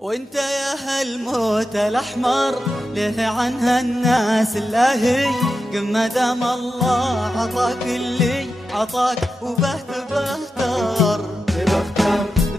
وانت يا هالموت الأحمر ليه عنها الناس الاهي قم دام الله عطاك اللي عطاك وبهت بختار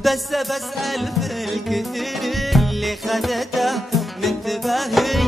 بس بسأل في الكثير اللي خذته من تباهي.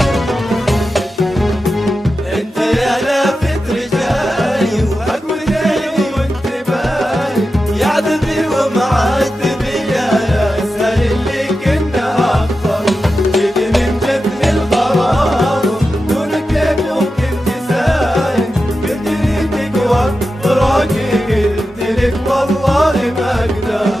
والله ما أقدر